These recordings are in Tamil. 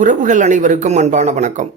உறவுகள் அனைவருக்கும் அன்பான வணக்கம்.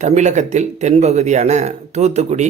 தமிழகத்தில் தென்பகுதியான தூத்துக்குடி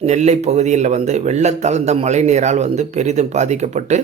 நெல்லை பகுதியில் வந்து வெள்ளத்தால் இந்த மழை நீரால் வந்து பெரிதும் பாதிக்கப்பட்டு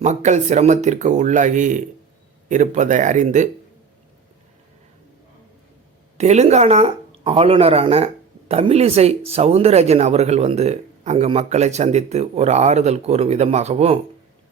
மக்கள் சிரமத்திற்கு உள்ளாகி இருப்பதை அறிந்து தெலுங்கானா ஆளுநரான தமிழிசை சவுந்தரராஜன் அவர்கள் வந்து அங்கே மக்களை சந்தித்து ஒரு ஆறுதல் கூறும் விதமாகவும்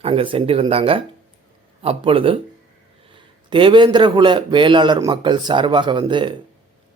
அங்கே சென்றிருந்தாங்க. அப்பொழுது தேவேந்திரகுல வேளாளர் மக்கள் சார்பாக வந்து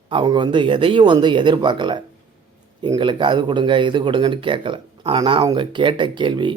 அவங்க வந்து எதையும் வந்து எதிர்பார்க்கலை. எங்களுக்கு அது கொடுங்க இது கொடுங்கன்னு கேட்கல. ஆனால் அவங்க கேட்ட கேள்வி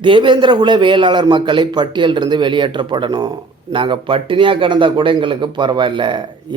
தேவேந்திரகுல வேளாளர் மக்களை பட்டியலிருந்து வெளியேற்றப்படணும். நாங்கள் பட்டினியாக கிடந்தால் கூட எங்களுக்கு பரவாயில்ல.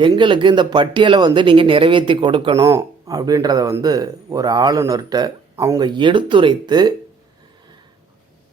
எங்களுக்கு இந்த பட்டியலை வந்து நீங்கள் நிறைவேற்றி கொடுக்கணும். அப்படின்றத வந்து ஒரு ஆளுநர்கிட்ட அவங்க எடுத்துரைத்து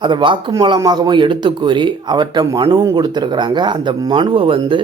அதை வாக்குமூலமாகவும் எடுத்து கூறி அவர்கிட்ட மனுவும் கொடுத்துருக்குறாங்க. அந்த மனுவை வந்து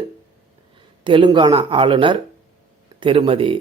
தெலுங்கானா ஆளுநர் திருமதி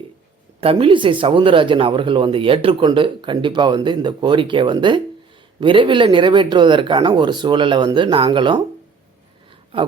தமிழிசை சவுந்தரராஜன் அவர்கள் வந்து ஏற்றுக்கொண்டு கண்டிப்பாக வந்து இந்த கோரிக்கையை வந்து விரைவில் நிறைவேற்றுவதற்கான ஒரு சூழலை வந்து நாங்களும்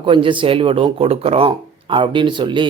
கொஞ்சம் செயல்படுவோம் கொடுக்குறோம் அப்படின்னு சொல்லி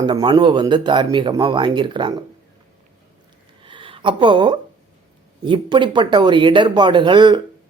அந்த மனுவை வந்து தார்மீகமாக வாங்கியிருக்கிறாங்க. அப்போது இப்படிப்பட்ட ஒரு இடர்பாடுகள்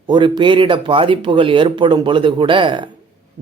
ஒரு பேரிட பாதிப்புகள் ஏற்படும் பொழுது கூட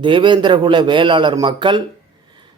தேவேந்திரகுல வேளாளர் மக்கள்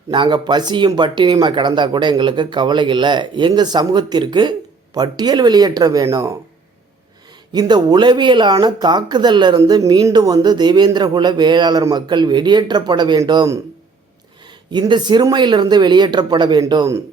நாங்கள் பசியும் பட்டினியுமா கிடந்தால் கூட எங்களுக்கு கவலை இல்லை. எங்கள் சமூகத்திற்கு பட்டியல் வெளியேற்ற வேணும். இந்த உளவியலான தாக்குதலிருந்து மீண்டும் வந்து தேவேந்திரகுல வேளாளர் மக்கள் வெளியேற்றப்பட வேண்டும். இந்த சிறுமையிலிருந்து வெளியேற்றப்பட வேண்டும்.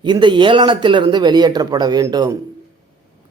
இந்த ஏளனத்திலிருந்து வெளியேற்றப்பட வேண்டும்.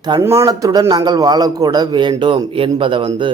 தன்மானத்துடன் நாங்கள் வாழக்கூட வேண்டும் என்பதை வந்து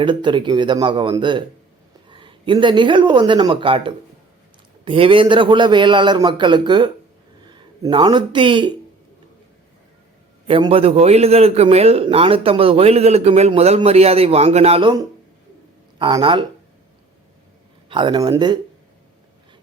எடுத்துரைக்கும் விதமாக வந்து இந்த நிகழ்வு வந்து நம்ம காட்டுது. தேவேந்திரகுல வேளாளர் மக்களுக்கு நானூற்றி எண்பது கோயில்களுக்கு மேல் நானூற்றம்பது கோயில்களுக்கு மேல் முதல் மரியாதை வாங்கினாலும் ஆனால் அதனை வந்து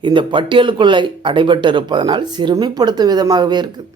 இந்த பட்டியலுக்குள்ளே அடைபட்டு இருப்பதனால் சிறுமைப்படுத்தும் விதமாகவே இருக்குது.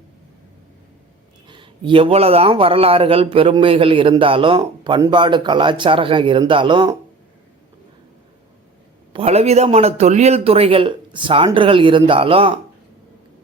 எவ்வளவுதான் வரலாறுகள் பெருமைகள் இருந்தாலும் பண்பாடு கலாச்சாரம் இருந்தாலும் பலவிதமான தொல்லியல் துறைகள் சான்றுகள் இருந்தாலும்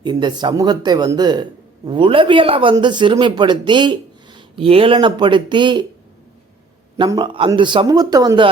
இந்த சமூகத்தை வந்து உளவியலாக வந்து சிறுமைப்படுத்தி ஏளனப்படுத்தி நம்ம அந்த சமூகத்தை வந்து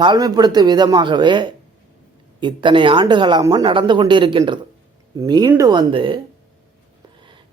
தாழ்மைப்படுத்தும் விதமாகவே இத்தனை ஆண்டுகளாக நடந்து கொண்டிருக்கின்றது. மீண்டும் வந்து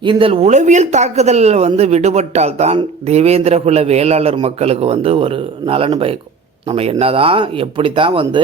இந்த உளவியல் தாக்குதலில் வந்து விடுபட்டால் தான் தேவேந்திரகுல வேளாளர் மக்களுக்கு வந்து ஒரு நலன் பயக்கும். நம்ம என்னதான் எப்படி தான் வந்து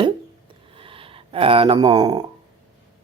நம்ம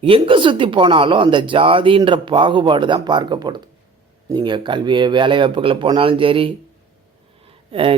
எங்கே சுற்றி போனாலும் அந்த ஜாதின்ற பாகுபாடு தான் பார்க்கப்படுது. நீங்கள் கல்வி வேலைவாய்ப்புகளை போனாலும் சரி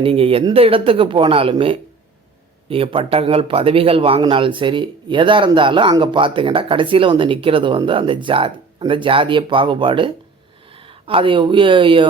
நீங்கள் எந்த இடத்துக்கு போனாலுமே நீங்கள் பட்டங்கள் பதவிகள் வாங்கினாலும் சரி எதாக இருந்தாலும் அங்கே பார்த்தீங்கன்னா கடைசியில் வந்து நிற்கிறது வந்து அந்த ஜாதி. அந்த ஜாதிய பாகுபாடு அது உய-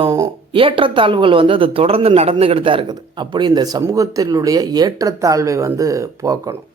ஏற்றத்தாழ்வுகள் வந்து அது தொடர்ந்து நடந்துக்கிட்டு தான் இருக்குது. அப்படி இந்த சமூகத்தினுடைய ஏற்றத்தாழ்வை வந்து போக்கணும்.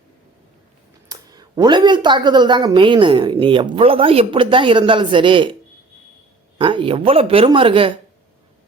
உளவியல் தாக்குதல் தாங்க மெயின் நீ எவ்வளோ தான் எப்படி தான் இருந்தாலும் சரி ஆ எவ்வளோ பெருமை இருக்கு.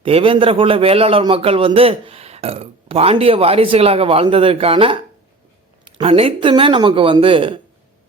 தேவேந்திரகுல வேளாளர் மக்கள் வந்து பாண்டிய வாரிசுகளாக வாழ்ந்ததற்கான அனைத்துமே நமக்கு வந்து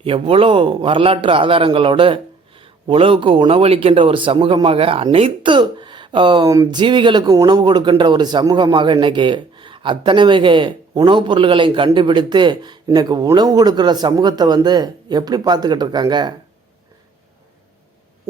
எவ்வளோ வரலாற்று ஆதாரங்களோடு உழவுக்கு உணவளிக்கின்ற ஒரு சமூகமாக அனைத்து ஜீவிகளுக்கு உணவு கொடுக்கின்ற ஒரு சமூகமாக இன்றைக்கி அத்தனை வகை உணவுப் பொருள்களையும் கண்டுபிடித்து இன்றைக்கு உணவு கொடுக்குற சமூகத்தை வந்து எப்படி பார்த்துக்கிட்டு இருக்காங்க?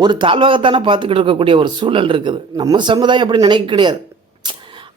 ஒரு தாழ்வாகத்தானே பார்த்துக்கிட்டு இருக்கக்கூடிய ஒரு சூழல் இருக்குது. நம்ம சமுதாயம் எப்படி நினைக்க கிடையாது.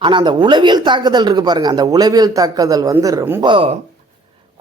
ஆனால் அந்த உளவியல் தாக்குதல் இருக்குது பாருங்கள் அந்த உளவியல் தாக்குதல் வந்து ரொம்ப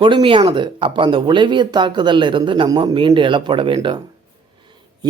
கொடுமையானது. அப்போ அந்த உளவியல் தாக்குதலில் இருந்து நம்ம மீண்டு எழப்பட வேண்டும்.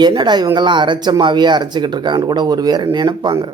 என்னடா இவங்கெல்லாம் அரைச்ச மாவியே அரைச்சிக்கிட்டு இருக்காங்கன்னு கூட ஒரு வேற நினைப்பாங்க.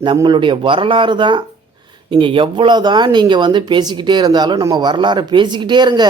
நம்மளுடைய வரலாறு தான். நீங்கள் எவ்வளோ தான் நீங்கள் வந்து பேசிக்கிட்டே இருந்தாலும் நம்ம வரலாறு பேசிக்கிட்டே இருங்க.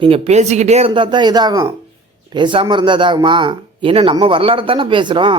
நீங்கள் பேசிக்கிட்டே இருந்தால் தான் இதாகும். பேசாமல் இருந்தால் இதாகுமா? ஏன்னா நம்ம வரலாறு தானே பேசுகிறோம்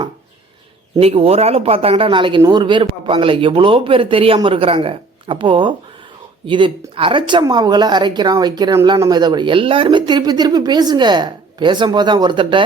இன்றைக்கி ஒரு ஆள் பார்த்தாங்கன்னா நாளைக்கு நூறு பேர் பார்ப்பாங்களே. எவ்வளோ பேர் தெரியாமல் இருக்கிறாங்க. அப்போது இது அரைச்ச மாவுகளை அரைக்கிறோம் வைக்கிறோம்லாம் நம்ம இதை எல்லாருமே திருப்பி திருப்பி பேசுங்க. பேசும்போது தான் ஒருத்தர்கிட்ட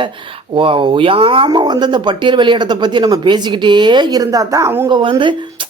உயாமல் வந்து இந்த பட்டியல் வெளியிடத்தை பற்றி நம்ம பேசிக்கிட்டே இருந்தால் தான் அவங்க வந்து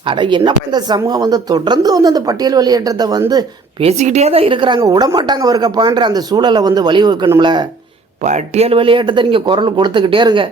அட என்னப்பா இந்த சமூகம் வந்து தொடர்ந்து வந்து அந்த பட்டியல் வெளியேற்றத்தை வந்து பேசிக்கிட்டே தான் இருக்கிறாங்க. விடமாட்டாங்க இருக்கப்பான்ற அந்த சூழலை வந்து வழிவகுக்கணும்ல. பட்டியல் வெளியேற்றத்தை நீங்கள் குரல் கொடுத்துக்கிட்டே இருங்க.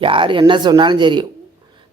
யார் என்ன சொன்னாலும் சரி.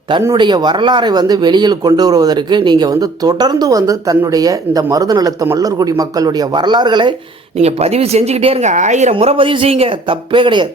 தன்னுடைய வரலாறை வந்து வெளியில் கொண்டு வருவதற்கு நீங்கள் வந்து தொடர்ந்து வந்து தன்னுடைய இந்த மருது நிலத்த மல்லர்குடி மக்களுடைய வரலாறுகளை நீங்கள் பதிவு செஞ்சுக்கிட்டே இருங்க. ஆயிரம் முறை பதிவு செய்யுங்க. தப்பே கிடையாது.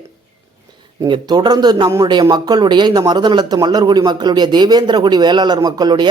நீங்கள் தொடர்ந்து நம்முடைய மக்களுடைய இந்த மருத நிலத்து மல்லர்குடி மக்களுடைய தேவேந்திரகுடி வேளாளர் மக்களுடைய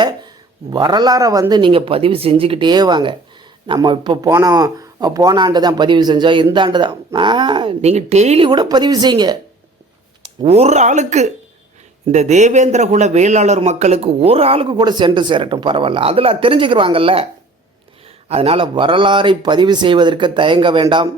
வரலாறை வந்து நீங்கள் பதிவு செஞ்சுக்கிட்டே வாங்க. நம்ம இப்போ போன போன ஆண்டு தான் பதிவு செஞ்சோம். இந்த ஆண்டு தான். நீங்கள் டெய்லி கூட பதிவு செய்யுங்க. ஒரு ஆளுக்கு. இந்த தேவேந்திரகுல வேளாளர் மக்களுக்கு ஒரு ஆளுக்கு கூட சென்று சேரட்டும் பரவாயில்ல. அதில் தெரிஞ்சுக்கிடுவாங்கல்ல அதனால் வரலாறை பதிவு செய்வதற்கு தயங்க வேண்டாம்.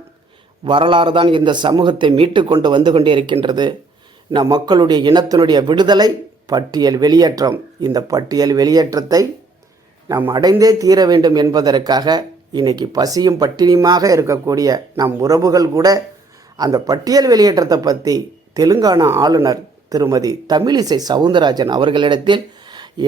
வரலாறு தான் இந்த சமூகத்தை மீட்டு கொண்டு வந்து கொண்டே இருக்கின்றது நம் மக்களுடைய இனத்தினுடைய விடுதலை பட்டியல் வெளியேற்றம். இந்த பட்டியல் வெளியேற்றத்தை நாம் அடைந்தே தீர வேண்டும் என்பதற்காக இன்றைக்கி பசியும் பட்டினியுமாக இருக்கக்கூடிய நம் உறவுகள் கூட அந்த பட்டியல் வெளியேற்றத்தை பற்றி தெலுங்கானா ஆளுநர் திருமதி தமிழிசை சவுந்தரராஜன் அவர்களிடத்தில்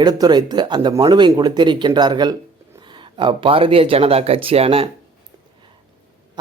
எடுத்துரைத்து அந்த மனுவையும் கொடுத்திருக்கின்றார்கள். பாரதிய ஜனதா கட்சியான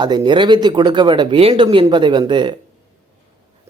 அதை நிறைவேற்றி கொடுக்க விட வேண்டும் என்பதை வந்து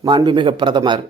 மாண்புமிகு பிரதமர்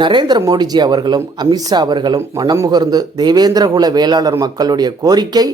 நரேந்திர மோடிஜி அவர்களும் அமித்ஷா அவர்களும் மனம் முகர்ந்து தேவேந்திரகுல வேளாளர் மக்களுடைய கோரிக்கை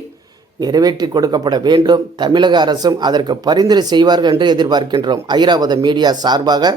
நிறைவேற்றி கொடுக்கப்பட வேண்டும். தமிழக அரசும் அதற்கு பரிந்துரை செய்வார்கள் என்று எதிர்பார்க்கின்றோம். ஐராவத மீடியா சார்பாக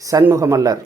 சண்முகமல்லர்.